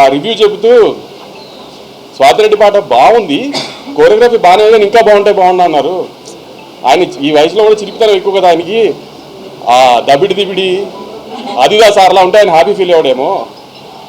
ఆ రివ్యూ చెబుతూ స్వాతిరెడ్డి పాట బాగుంది కోరియోగ్రఫీ బాగానే ఉంది, కానీ ఇంకా బాగుంటే బాగుండు అన్నారు. ఆయన ఈ వయసులో కూడా చిరిపితనం ఎక్కువ కదా ఆయనకి. ఆ దబిడి దిబిడి అదిదా సార్లా ఉంటే ఆయన హ్యాపీ ఫీల్ అవ్వడేమో.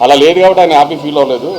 అలా లేదు కాబట్టి ఆయన హ్యాపీ ఫీల్ అవ్వలేదు.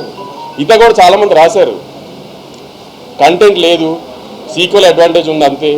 ఇంత కూడా చాలామంది రాశారు. కంటెంట్ లేదు సీక్వెల్ అడ్వాంటేజ్ ఉంది అంతే.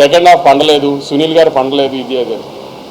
సెకండ్ హాఫ్ పండలేదు సునీల్ గారు పండలేదు ఇది అదే.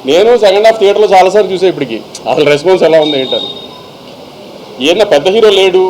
నేను సెకండ్ హాఫ్ థియేటర్లో చాలాసార్లు చూసే ఇప్పటికి. అసలు రెస్పాన్స్ ఎలా ఉంది ఏంటని. ఏదైనా పెద్ద హీరో లేడు.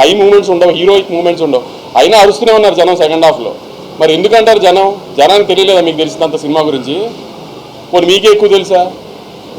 హై మూమెంట్స్ ఉండవు హీరోయిక్ మూమెంట్స్ ఉండవు. అయినా అరుస్తూనే ఉన్నారు జనం సెకండ్ హాఫ్లో మరి ఎందుకంటారు జనం? జనానికి తెలియలేదా మీకు తెలిసినంత సినిమా గురించి? పోనీ మీకే ఎక్కువ తెలుసా?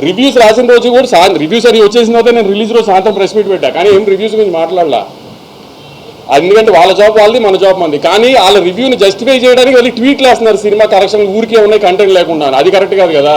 రివ్యూస్ రాసిన రోజు కూడా సా రివ్యూస్ అని వచ్చేసిన తర్వాత నేను రిలీజ్ రోజు సాయంత్రం ప్రెస్ మీట్ పెట్టా. కానీ ఏం రివ్యూస్ గురించి మాట్లాడలా. ఎందుకంటే వాళ్ళ జాబ్ వాళ్ళది మన జాబ్ మంది కానీ వాళ్ళ రివ్యూని జస్టిఫై చేయడానికి వెళ్ళి ట్వీట్లు వేస్తున్నారు సినిమా కరెక్షన్ ఊరికే ఉన్నాయి కంటెంట్ లేకుండా. అది కరెక్ట్ కాదు కదా.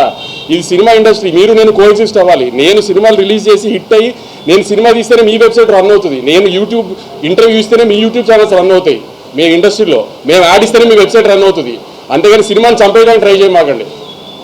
ఇది సినిమా ఇండస్ట్రీ మీరు నేను కోఎగ్జిస్ట్ అవ్వాలి. నేను సినిమాలు రిలీజ్ చేసి హిట్ అయ్యి నేను సినిమా తీస్తేనే మీ వెబ్సైట్ రన్ అవుతుంది. నేను యూట్యూబ్ ఇంటర్వ్యూ ఇస్తేనే మీ యూట్యూబ్ ఛానల్స్ రన్ అవుతాయి. మీ ఇండస్ట్రీలో. మేము యాడ్ ఇస్తేనే మీ వెబ్సైట్ రన్ అవుతుంది. అంతేగాని సినిమాని చంపేయడానికి ట్రై చేయమాకండి.